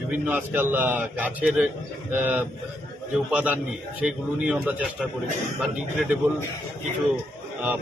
বিভিন্ন আজকাল গাছের যে উপাদান নিয়ে সেইগুলো নিয়ে আমরা চেষ্টা করি। বা ডিগ্রেডেবল কিছু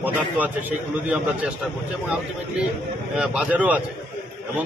পদার্থ আছে, সেগুলো দিয়ে আমরা চেষ্টা করছি এবং আলটিমেটলি বাজারও আছে। এবং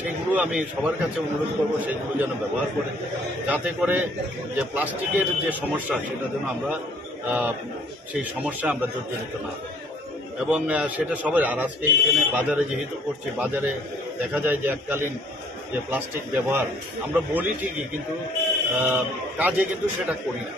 সেগুলো আমি সবার কাছে অনুরোধ করব, সেগুলো যেন ব্যবহার করে, যাতে করে যে প্লাস্টিকের যে সমস্যা, সেটা যেন আমরা সেই সমস্যা আমরা জর্জরিত না এবং সেটা সবাই, আর আজকে এখানে বাজারে যেহেতু করছি, বাজারে দেখা যায় যে এককালীন যে প্লাস্টিক ব্যবহার, আমরা বলি ঠিকই, কিন্তু কাজে কিন্তু সেটা করি না।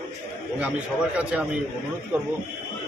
এবং আমি সবার কাছে আমি অনুরোধ করব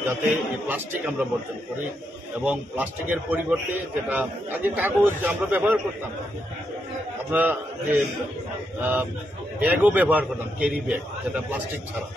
যাতে এই প্লাস্টিক আমরা বর্জন করি এবং প্লাস্টিকের পরিবর্তে যেটা আগে কাগজ আমরা ব্যবহার করতাম, আমরা যে ব্যাগও ব্যবহার করতাম, ক্যারি ব্যাগ, যেটা প্লাস্টিক ছাড়া।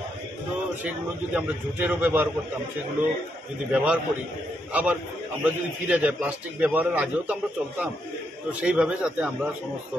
তো সেগুলো যদি আমরা জুটেরও ব্যবহার করতাম, সেগুলো যদি ব্যবহার করি, আবার আমরা যদি ফিরে যাই, প্লাস্টিক ব্যবহারের আগেও তো আমরা চলতাম। তো সেইভাবে যাতে আমরা সমস্ত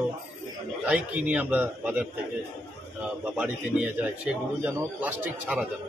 যাই কিনি আমরা বাজার থেকে বা বাড়িতে নিয়ে যাই, সেগুলো যেন প্লাস্টিক ছাড়া যেন